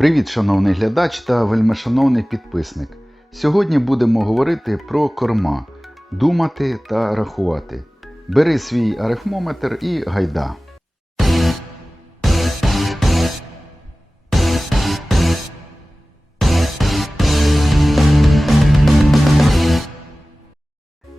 Привіт, шановний глядач та вельмишановний підписник. Сьогодні будемо говорити про корма, думати та рахувати. Бери свій арифмометр і гайда.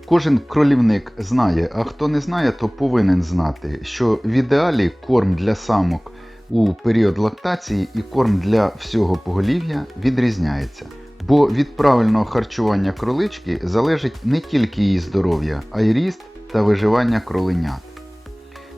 Кожен кролівник знає, а хто не знає, то повинен знати, що в ідеалі корм для самок у період лактації і корм для всього поголів'я відрізняється. Бо від правильного харчування кролички залежить не тільки її здоров'я, а й ріст та виживання кроленят.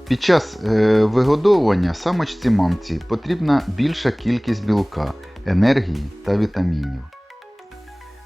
Під час е, вигодовування самочці мамці потрібна більша кількість білка, енергії та вітамінів.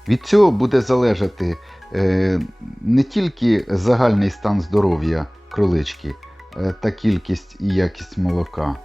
Від цього буде залежати е, не тільки загальний стан здоров'я кролички е, та кількість і якість молока,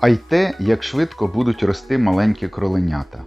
а й те, як швидко будуть рости маленькі кроленята.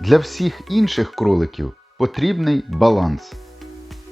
Для всіх інших кроликів потрібний баланс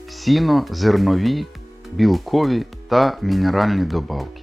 сіно, зернові, білкові та мінеральні добавки.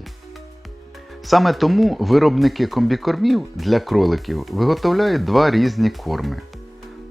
Саме тому виробники комбікормів для кроликів виготовляють два різні корми: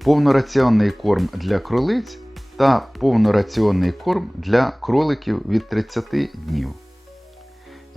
повнораціонний корм для кролиць та повнораціонний корм для кроликів від 30 днів.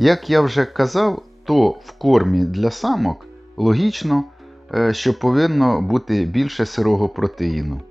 Як я вже казав, то в кормі для самок логічно, е, що повинно бути більше сирого протеїну.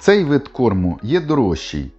Цей вид корму є дорожчий.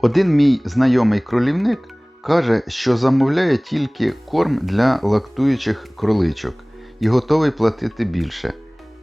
Один мій знайомий кролівник каже, що замовляє тільки корм для лактуючих кроличок і готовий платити більше.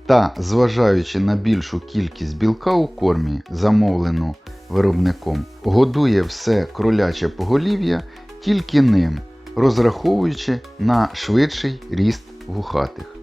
Та, зважаючи на більшу кількість білка у кормі, замовлену виробником, годує все кроляче поголів'я тільки ним, розраховуючи на швидший ріст вухатих.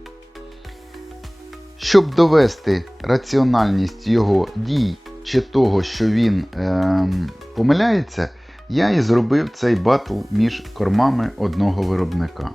Щоб довести раціональність його дій чи того, що він ем, помиляється, я і зробив цей батл між кормами одного виробника.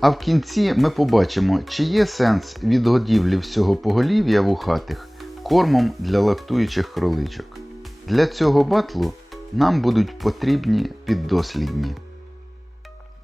А в кінці ми побачимо, чи є сенс відгодівлі всього поголів'я вухатих кормом для лактуючих кроличок. Для цього батлу нам будуть потрібні піддослідні.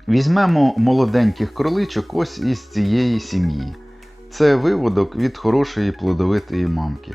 Візьмемо молоденьких кроличок ось із цієї сім'ї. Це виводок від хорошої плодовитої мамки.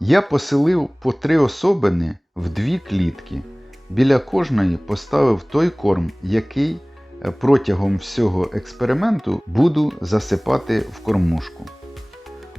Я поселив по три особини в дві клітки. Біля кожної поставив той корм, який е, протягом всього експерименту буду засипати в кормушку.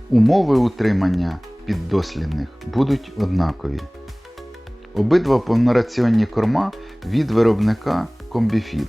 Умови утримання піддослідних будуть однакові. Обидва повнораціонні корма від виробника Комбіфіт.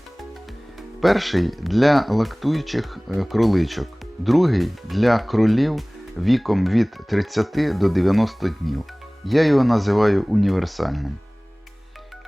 Перший для лактуючих е, кроличок, другий для кролів віком від 30 до 90 днів. Я його називаю універсальним.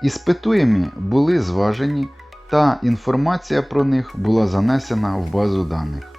Іспитуємі були зважені, та інформація про них була занесена в базу даних.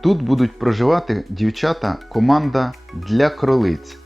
Тут будуть проживати дівчата команда для кролиць.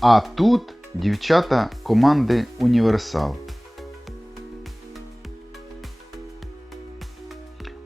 А тут дівчата команди Універсал.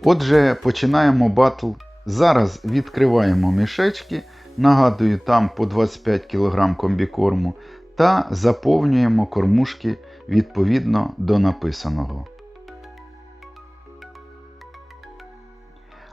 Отже, починаємо батл. Зараз відкриваємо мішечки, нагадую, там по 25 кг комбікорму, та заповнюємо кормушки відповідно до написаного.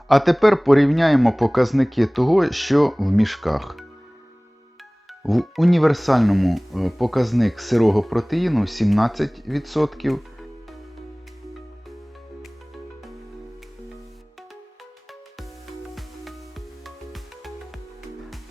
А тепер порівняємо показники того, що в мішках. В універсальному е, показник сирого протеїну 17%.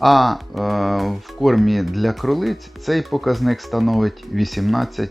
А е, в кормі для кролиць цей показник становить 18%.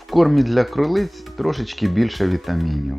В кормі для кролиць трошечки більше вітамінів.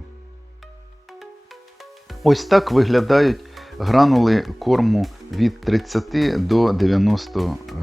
Ось так виглядають гранули корму від 30 до 90 е,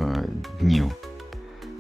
днів.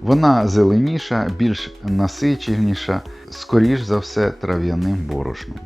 Вона зеленіша, більш насиченіша, скоріш за все, трав'яним борошном.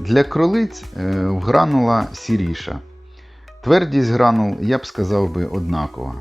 Для кролиць е, в гранула сіріша. Твердість гранул, я б сказав би, однакова.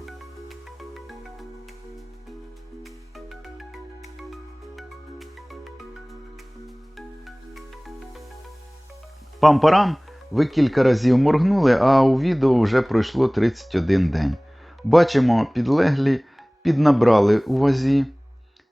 Пам-парам, ви кілька разів моргнули, а у відео вже пройшло 31 день. Бачимо, підлеглі піднабрали у вазі,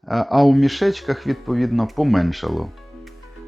а а у мішечках, відповідно, поменшало.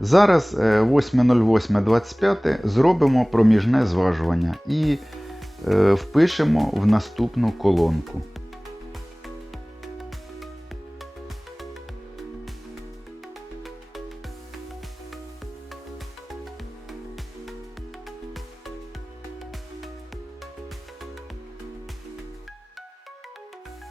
Зараз е, 8.08.25 зробимо проміжне зважування і е, впишемо в наступну колонку.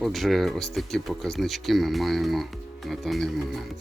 Отже, ось такі показнички ми маємо на даний момент.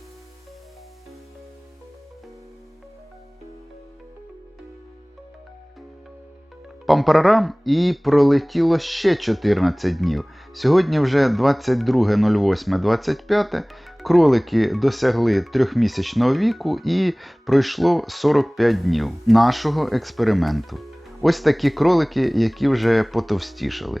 Пампарарам і пролетіло ще 14 днів. Сьогодні вже 22.08.25. Кролики досягли трьохмісячного віку і пройшло 45 днів нашого експерименту. Ось такі кролики, які вже потовстішали.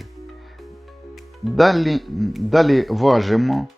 Далі, далі важимо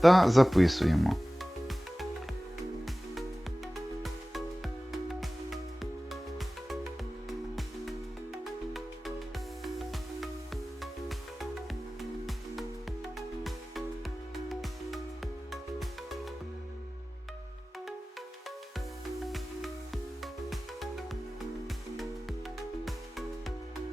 та записуємо.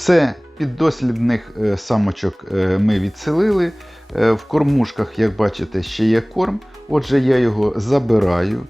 Все, піддослідних е, самочок е, ми відселили. Е, В кормушках, як бачите, ще є корм. Отже, я його забираю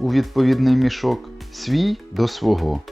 у відповідний мішок, свій до свого.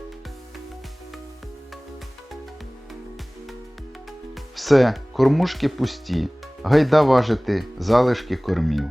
Все, кормушки пусті. Гайда важити залишки кормів.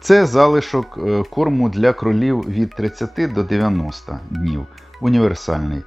Це залишок корму для кролів від 30 до 90 днів. Універсальний.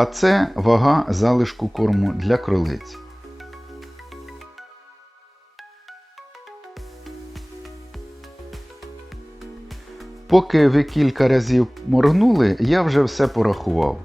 А це вага залишку корму для кролиць. Поки ви кілька разів моргнули, я вже все порахував.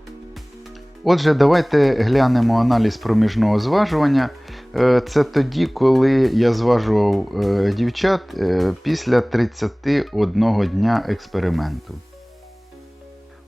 Отже, давайте глянемо аналіз проміжного зважування. Е, Це тоді, коли я зважував е, дівчат е, після 31 дня експерименту.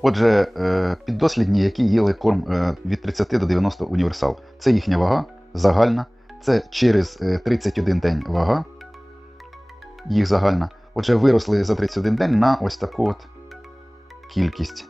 Отже, е, піддослідні, які їли корм е, від 30 до 90 універсал. Це їхня вага загальна. Це через е, 31 день вага. Їх загальна. Отже, виросли за 31 день на ось таку от кількість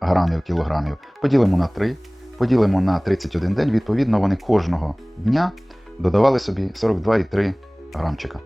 грамів, кілограмів. Поділимо на 3, поділимо на 31 день. Відповідно, вони кожного дня додавали собі 42,3 грамчика.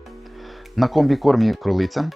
На комбікормі кролицям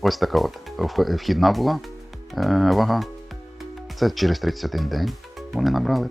ось така от вхідна була е, вага. Це через 31 день вони набрали.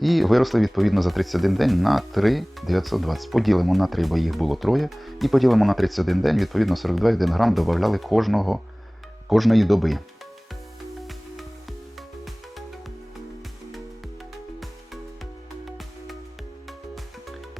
І виросли відповідно за 31 день на 3,920. Поділимо на 3, бо їх було троє. І поділимо на 31 день, відповідно 42,1 грам додавали кожного, кожної доби.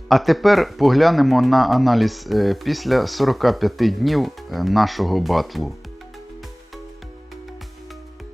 А тепер поглянемо на аналіз е, після 45 днів е, нашого батлу.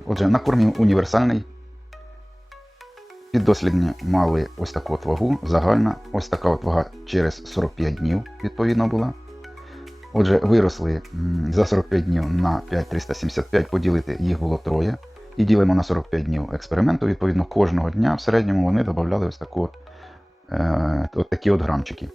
Отже, на кормі універсальний. Піддослідні мали ось таку от вагу, загальна, ось така от вага через 45 днів, відповідно, була. Отже, виросли за 45 днів на 5,375, поділити їх було троє. І ділимо на 45 днів експерименту. Відповідно, кожного дня в середньому вони додавали ось таку от, е, от такі от грамчики.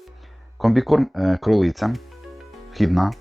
Комбікорм е, кролицям, вхідна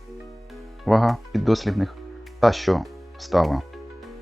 вага піддослідних, та що стала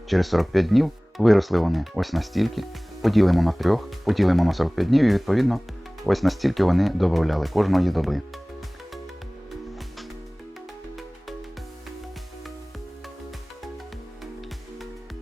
через 45 днів, виросли вони ось настільки, поділимо на трьох, поділимо на 45 днів і відповідно ось настільки вони додавали кожної доби.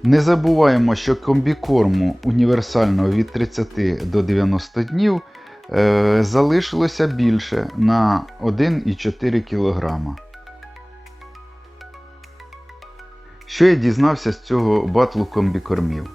Не забуваємо, що комбікорму універсального від 30 до 90 днів е, залишилося більше на 1,4 кг. Що я дізнався з цього батлу комбікормів?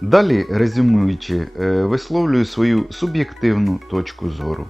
Далі, резюмуючи, е, висловлюю свою суб'єктивну точку зору.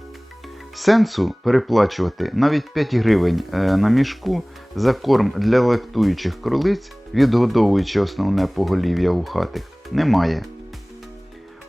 Сенсу переплачувати навіть 5 гривень е, на мішку за корм для лактуючих кролиць, відгодовуючи основне поголів'я вухатих, немає.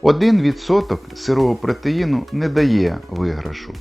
1% сирого протеїну не дає виграшу.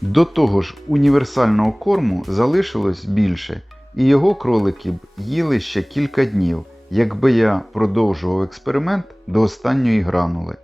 До того ж, універсального корму залишилось більше, і його кролики б їли ще кілька днів, якби я продовжував експеримент до останньої гранули.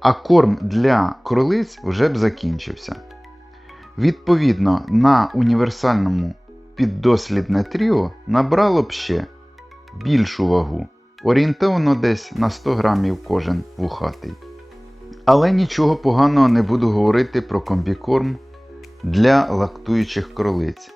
А корм для кролиць вже б закінчився. Відповідно, на універсальному піддослідне тріо набрало б ще більшу вагу, орієнтовно десь на 100 грамів кожен вухатий. Але нічого поганого не буду говорити про комбікорм для лактуючих кролиць,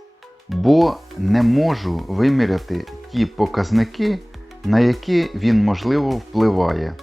бо не можу виміряти ті показники, на які він можливо впливає.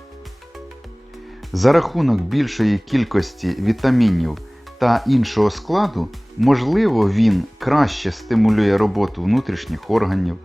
За рахунок більшої кількості вітамінів та іншого складу, можливо, він краще стимулює роботу внутрішніх органів,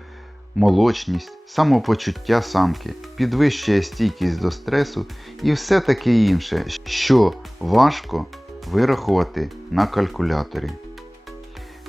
молочність, самопочуття самки, підвищує стійкість до стресу і все таке інше, що важко вирахувати на калькуляторі.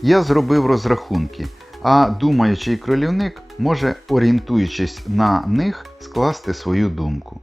Я зробив розрахунки, а думаючий кролівник може, орієнтуючись на них, скласти свою думку.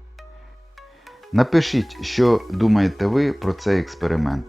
Напишіть, що думаєте ви про цей експеримент.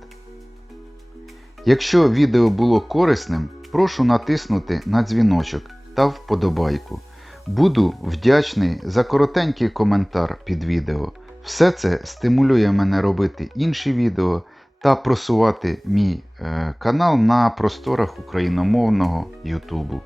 Якщо відео було корисним, прошу натиснути на дзвіночок та вподобайку. Буду вдячний за коротенький коментар під відео. Все це стимулює мене робити інші відео та просувати мій е, канал на просторах україномовного Ютубу.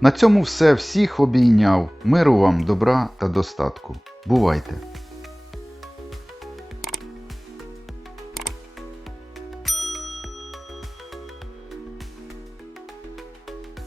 На цьому все. Всіх обійняв. Миру вам, добра та достатку. Бувайте!